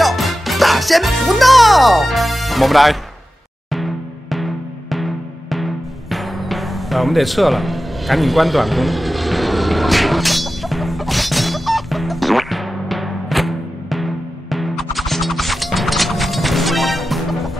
笑，大仙不闹。么么哒。啊，我们得撤了，赶紧关短弓。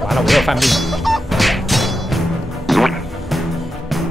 完了，我又犯病。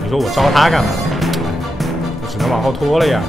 你说我招他干嘛？我只能往后拖了呀。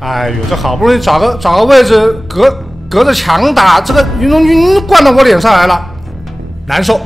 哎呦，这好不容易找个找个位置，隔隔着墙打，这个云中君灌到我脸上来了，难受，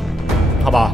好不好？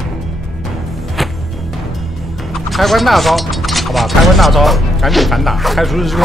开关大招，好吧？开关大招，赶紧反打，开逐日之弓，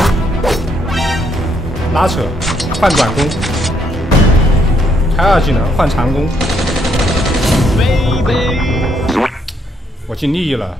拉扯，换短弓，开二技能换长弓，我尽力了。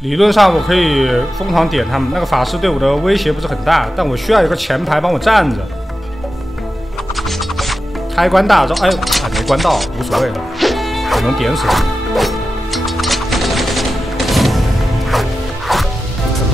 理论上我可以疯狂点他们，那个法师对我的威胁不是很大，但我需要有个前排帮我站着。开关大招，哎，啊没关到，无所谓，我能点死他。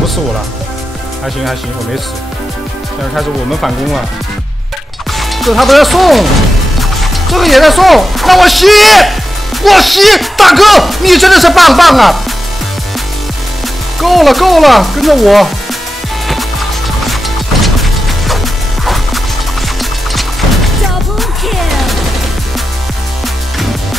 毒死我了，还行还行，我没死。现在开始我们反攻了，这他不在送，这个也在送，让我吸，我吸，大哥，你真的是棒棒啊！够了，够了，跟着我。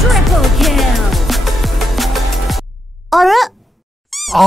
Triple kill. 啊！啊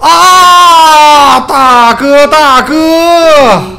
啊！大哥，大哥。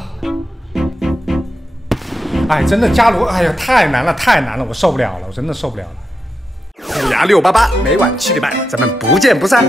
哎，真的伽罗，哎呀，太难了，太难了，我受不了了，我真的受不了了。虎牙六八八，每晚七点半，咱们不见不散。